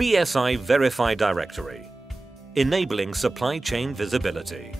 BSI VerifEye Directory, enabling supply chain visibility.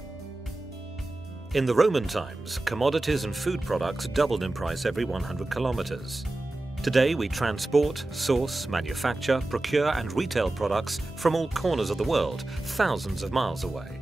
In the Roman times, commodities and food products doubled in price every 100 kilometers. Today we transport, source, manufacture, procure and retail products from all corners of the world, thousands of miles away.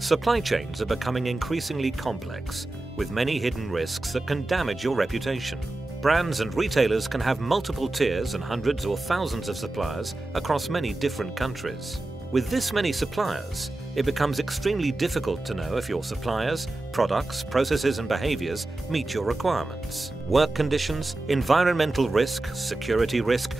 Supply chains are becoming increasingly complex, with many hidden risks that can damage your reputation. Brands and retailers can have multiple tiers and hundreds or thousands of suppliers across many different countries. With this many suppliers, it becomes extremely difficult to know if your suppliers, products, processes and behaviors meet your requirements. Work conditions, environmental risk, security risk,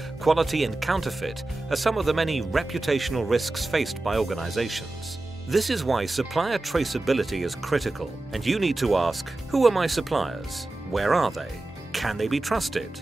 quality and counterfeit are some of the many reputational risks faced by organizations. This is why supplier traceability is critical, and you need to ask, who are my suppliers? Where are they? Can they be trusted?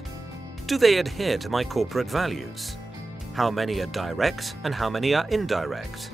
Do they adhere to my corporate values? How many are direct and how many are indirect?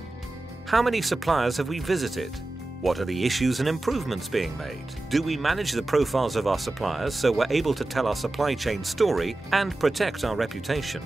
How many suppliers have we visited? What are the issues and improvements being made? Do we manage the profiles of our suppliers so we're able to tell our supply chain story and protect our reputation?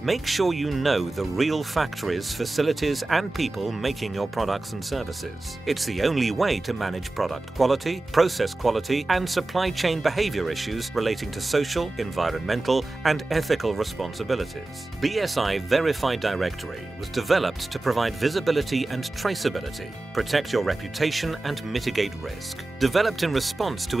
Make sure you know the real factories, facilities and people making your products and services. It's the only way to manage product quality, process quality and supply chain behavior issues relating to social, environmental and ethical responsibilities. BSI VerifEye Directory was developed to provide visibility and traceability, protect your reputation and mitigate risk. Developed in response to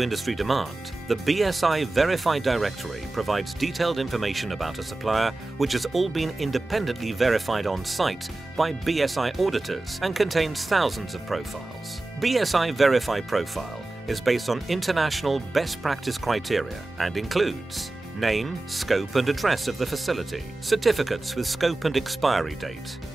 industry demand, the BSI VerifEye Directory provides detailed information about a supplier which has all been independently verified on site by BSI auditors and contains thousands of profiles. BSI VerifEye Profile is based on international best practice criteria and includes name, scope and address of the facility, certificates with scope and expiry date,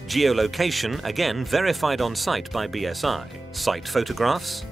geolocation again verified on site by BSI, site photographs,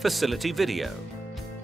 facility video,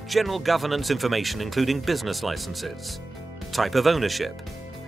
general governance information including business licenses, type of ownership,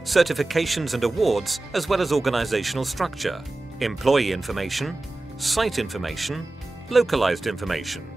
certifications and awards, as well as organizational structure, employee information, site information, localized information,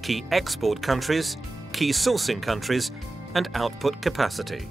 key export countries, key sourcing countries, and output capacity.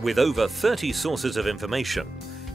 With over 30 sources of information,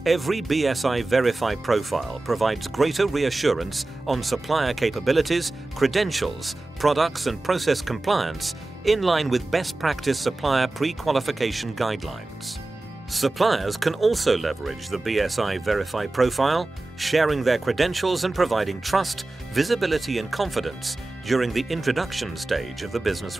every BSI VerifEye profile provides greater reassurance on supplier capabilities, credentials, products and process compliance in line with best practice supplier pre-qualification guidelines. Suppliers can also leverage the BSI VerifEye profile, sharing their credentials and providing trust, visibility and confidence during the introduction stage of the business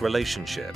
relationship.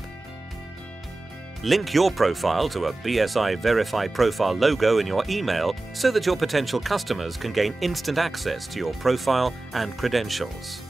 Link your profile to a BSI VerifEye profile logo in your email so that your potential customers can gain instant access to your profile and credentials.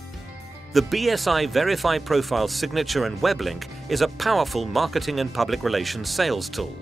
The BSI VerifEye profile signature and web link is a powerful marketing and public relations sales tool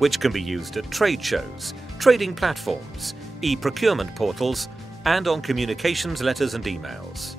which can be used at trade shows, trading platforms, e-procurement portals, and on communications letters and emails.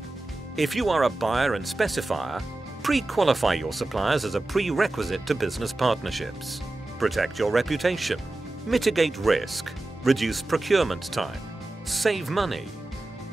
If you are a buyer and specifier, pre-qualify your suppliers as a prerequisite to business partnerships. Protect your reputation, mitigate risk, reduce procurement time, save money,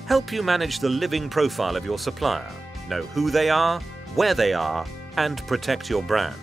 help you manage the living profile of your supplier, know who they are, where they are, and protect your brand.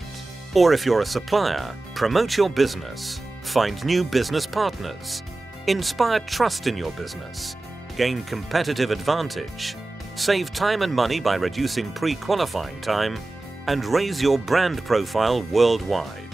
Or if you're a supplier, promote your business, find new business partners, inspire trust in your business, gain competitive advantage, save time and money by reducing pre-qualifying time, and raise your brand profile worldwide.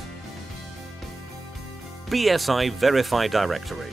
BSI VerifEye Directory,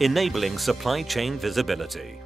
enabling supply chain visibility.